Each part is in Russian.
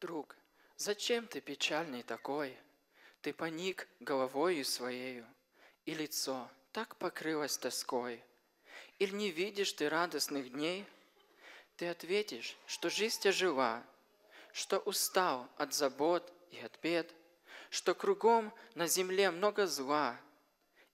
Друг, зачем ты печальный такой? Ты поник головою своею, и лицо так покрылось тоской. Или не видишь ты радостных дней? Ты ответишь, что жизнь тяжела, что устал от забот и от бед, что кругом на земле много зла,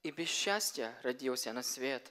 и без счастья родился на свет.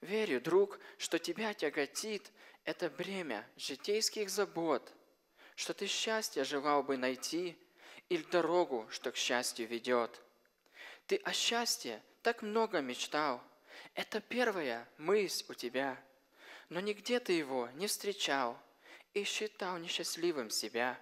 Верю, друг, что тебя тяготит это бремя житейских забот, что ты счастье желал бы найти или дорогу, что к счастью ведет. Ты о счастье так много мечтал, это первая мысль у тебя, но нигде ты его не встречал и считал несчастливым себя.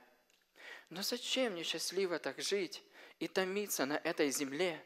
Но зачем несчастливо так жить и томиться на этой земле?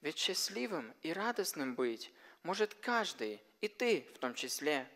Ведь счастливым и радостным быть может каждый, и ты в том числе.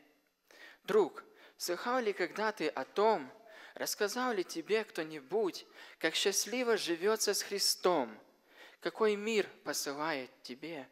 Друг, слыхал ли когда ты о том, рассказал ли тебе кто-нибудь, как счастливо живется с Христом, какой мир посылает тебе,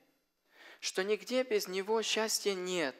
что нигде без Него счастья нет,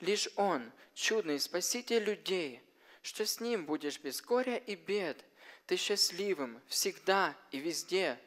лишь Он, чудный Спаситель людей, что с Ним будешь без горя и бед, ты счастливым всегда и везде.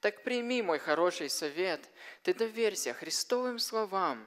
Так прими мой хороший совет, ты доверься Христовым словам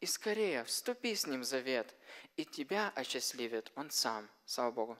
и скорее вступи с Ним в завет, и тебя осчастливит Он сам. Слава Богу.